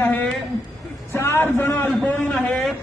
आहे. चार जण अल्पवयीन आहेत.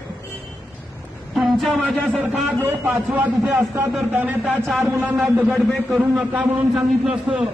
तुमच्या माझ्यासारखा जो पाचवा तिथे असता तर त्याने त्या चार मुलांना दगडफेक करू नका म्हणून सांगितलं असतं.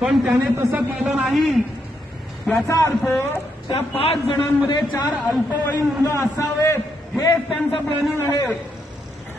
पण त्याने तसं केलं नाही. याचा अर्थ त्या पाच जणांमध्ये चार अल्पवयीन मुलं असावेत हेच त्यांचं प्लॅनिंग आहे.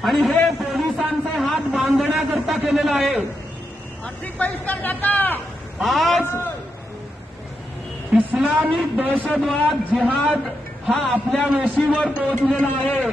आणि हे पोलिसांचे हात बांधण्याकरता केलेलं आहे. आर्थिक बहिष्कार टाका आज इस्लामिक दहशतवाद जिहाद हा आपल्या वेशीवर पोहोचलेला आहे.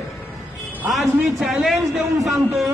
आज मी चॅलेंज देऊन सांगतो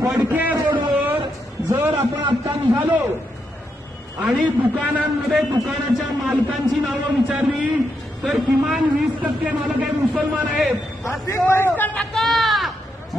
फडके रोडवर जर आपण आता निघालो आणि दुकानांमध्ये दुकानाच्या मालकांची नावं विचारली तर किमान वीस टक्के मालक हे मुसलमान आहेत.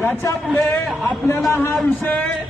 याच्यापुढे आपल्याला हा विषय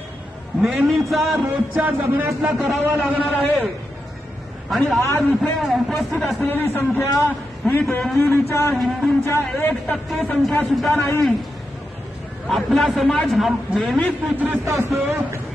नेहमीचा रोजच्या जगण्यातला करावा लागणार आहे. आणि आज इथे उपस्थित असलेली संख्या ही डोंबिवलीच्या हिंदूंच्या एक टक्के संख्या सुद्धा नाही. आपला समाज हा नेहमीच निकृष्ट असतो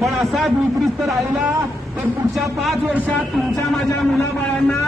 पण असा निकृष्ट राहिला तर पुढच्या पाच वर्षात तुमच्या माझ्या मुलाबाळांना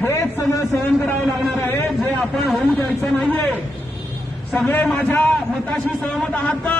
हेच सगळं सहन करावं लागणार आहे जे आपण होऊ द्यायचं नाहीये. सगळे माझ्या मताशी सहमत आहात का?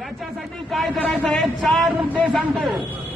याच्यासाठी काय करायचं आहे? चार मुद्दे सांगतो.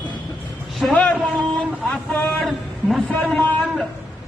शहर म्हणून आपण मुसलमान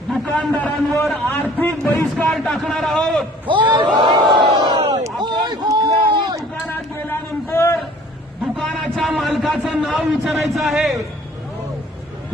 दुकानदारांवर आर्थिक बहिष्कार टाकणार आहोत. आपण कुठल्याही दुकानात गेल्यानंतर दुकानाच्या मालकाचं नाव विचारायचं आहे.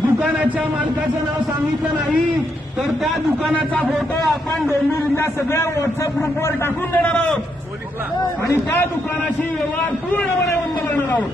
दुकानाच्या मालकाचं नाव सांगितलं नाही तर त्या दुकानाचा फोटो आपण डोंबिवलीच्या सगळ्या व्हॉट्सअप ग्रुपवर टाकून देणार आहोत. आणि त्या दुकानाची व्यवहार पूर्णपणे बंद करणार आहोत.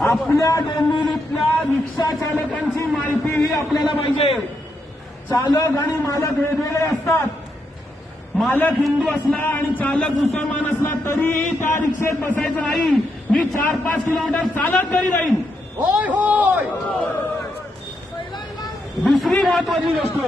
आपल्या डोंबिवलीतल्या रिक्षा चालकांची माहिती ही आपल्याला पाहिजे. चालक आणि मालक वेगवेगळे असतात. मालक हिंदू असला आणि चालक मुसलमान असला तरीही त्या रिक्षेत बसायचं नाही. मी चार पाच किलोमीटर चालत तरी जाईन. होय होय. दुसरी महत्वाची गोष्ट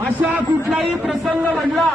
अशा कुठलाही प्रसंग घडला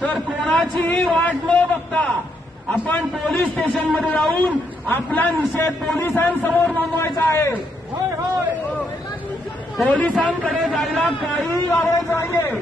तर कोणाचीही वाट न बघता आपण पोलीस स्टेशनमध्ये जाऊन आपला निषेध पोलिसांसमोर नोंदवायचा आहे. होय होय. पोलिसांकडे जायला काही लावायचं नाहीये.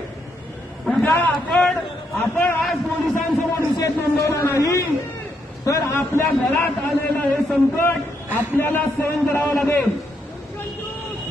उद्या आपण आपण आज पोलिसांसमोर निषेध नोंदवला नाही. तर आपल्या घरात आलेलं हे संकट आपल्याला सहन करावं लागेल.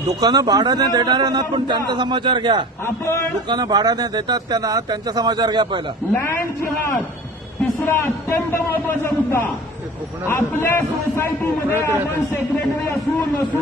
दुकानं भाड्याने देणाऱ्यांना पण त्यांचा समाचार घ्या. आपण दुकानं भाड्याने देतात त्यांना त्यांचा समाचार घ्या पहिला. लँड जिहाद तिसरा अत्यंत महत्त्वाचा मुद्दा. आपल्या सोसायटीमध्ये आपण सेक्रेटरी असू नसू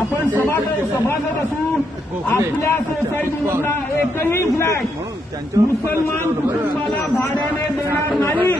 आपण सभासद असू आपल्या सोसायटीमधला एकही फ्लॅट मुसलमान कुटुंबाला भाड्याने देणार नाही.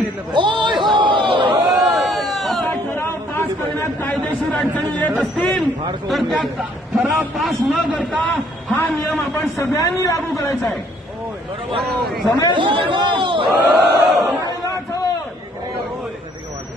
असा ठराव पास करण्यात कायदेशीर अडचणी येत असतील तर त्या ठराव पास न करता हा नियम आपण सगळ्यांनी लागू करायचा आहे.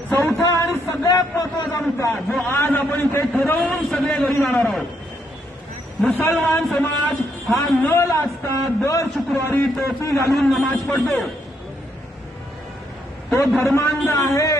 चौथा आणि सगळ्यात महत्त्वाचा मुद्दा जो आज आपण इथे ठरवून सगळे घरी जाणार आहोत. मुसलमान समाज हा न लाजता दर शुक्रवारी टोपी घालून नमाज पडतो तो धर्मांध आहे.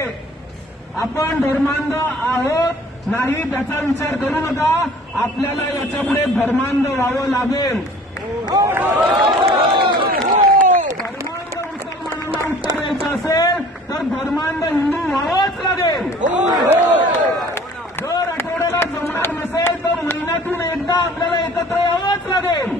आपण धर्मांध आहोत. नाही त्याचा विचार करू नका. आपल्याला याच्यापुढे धर्मांध व्हावं लागेल. धर्मांध मुसलमानांना उत्तर द्यायचं असेल तर धर्मांध हिंदू व्हावंच लागेल. यातून एकदा आपल्याला एकत्र यावंच लागेल.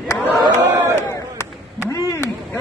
मी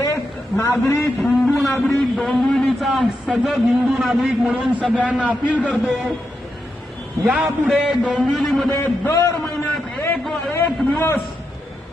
एक नागरिक हिंदू नागरिक डोंबिवलीचा सजग हिंदू नागरिक म्हणून सगळ्यांना अपील करतो यापुढे डोंबिवलीमध्ये दर महिन्यात एक एक दिवस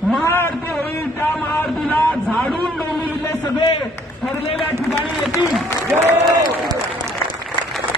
महाआरती होईल. त्या महाआरतीला झाडून डोंबिवलीतले सगळे ठरलेल्या ठिकाणी येतील.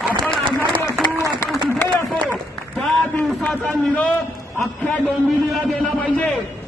आपण आजारी असू आपण कुठेही असो त्या दिवसाचा निरोप अख्ख्या डोंबिवलीला गेला पाहिजे.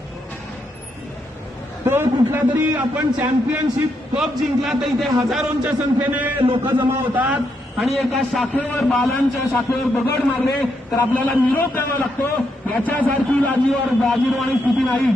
तो कुठला तरी आपण चॅम्पियनशिप कप जिंकला तर इथे हजारोंच्या संख्येने लोक जमा होतात. आणि एका शाखेवर बालांच्या शाखेवर दगड मारले तर आपल्याला निरोप द्यावा लागतो. याच्यासारखी बाजीवर बाजीरवाणी स्थिती नाही.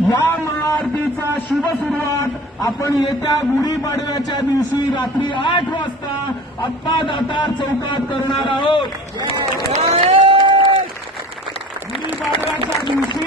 या महाआरतीचा शुभ सुरुवात आपण येत्या गुढीपाडव्याच्या दिवशी रात्री आठ वाजता अप्पा दातार चौकात करणार आहोत दिवशी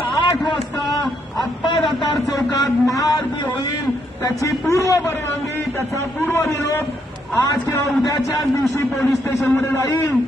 रात्री आठ वाजता आप्पा दातार चौकात महाआरती होईल. त्याची पूर्व परवानगी त्याचा पूर्व निरोप आज किंवा उद्याच्याच दिवशी पोलीस स्टेशनमध्ये जाईल.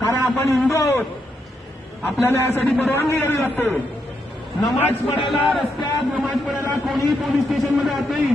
कारण आपण हिंदू आपल्याला यासाठी परवानगी घ्यावी लागते. नमाज पडायला रस्त्यात नमाज पडायला कोणीही पोलीस स्टेशनमध्ये जात नाही.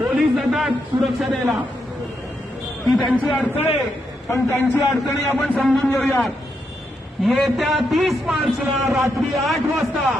पोलीस जातात सुरक्षा द्यायला. ती त्यांची अडचण आहे. पण त्यांची अडचणी आपण समजून घेऊयात. येत्या तीस मार्चला रात्री आठ वाजता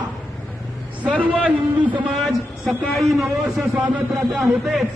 सर्व हिंदू समाज सकाळी नववर्ष स्वागत राहत्या होतेच.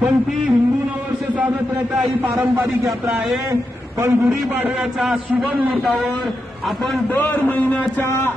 पण ती हिंदू नववर्ष स्वागत राहत्या ही पारंपरिक यात्रा आहे. पण गुढीपाडव्याच्या शुभ मुहूर्तावर आपण दर महिन्याच्या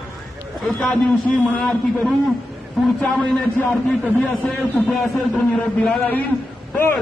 एका दिवशी महाआरती करू. पुढच्या महिन्याची आरती कधी असेल कुठे असेल तो निरोप दिला जाईल. पण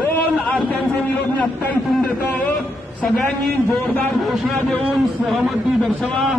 दोन आरत्यांचे निरोप मी आत्ता इथून देत आहोत. सगळ्यांनी जोरदार घोषणा देऊन सहमती दर्शवा.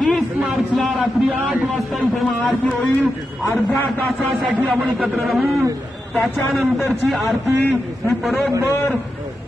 तीस मार्चला रात्री आठ वाजता इथे महाआरती होईल. अर्ध्या तासासाठी आपण एकत्र राहू. त्याच्यानंतरची आरती ही बरोबर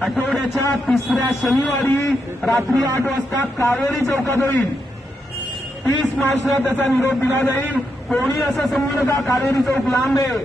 आठवड्याच्या तिसऱ्या शनिवारी रात्री आठ वाजता कावेरी चौकात होईल. तीस मार्चला त्याचा निरोप दिला जाईल. कोणी असं समजू नका कावेरी चौक लांब आहे.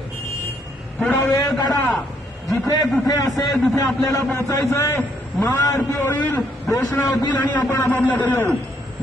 थोडा वेळ काढा. जिथे कुठे असेल तिथे आपल्याला पोहोचायचंय. मां अडकी होईल घोषणा होतील आणि आपण आपापल्या घरी येऊ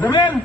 जमेल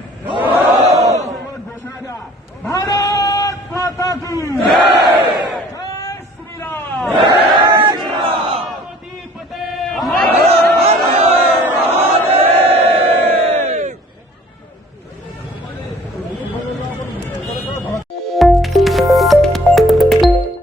घोषणा द्या भारत माता की जय श्रीराम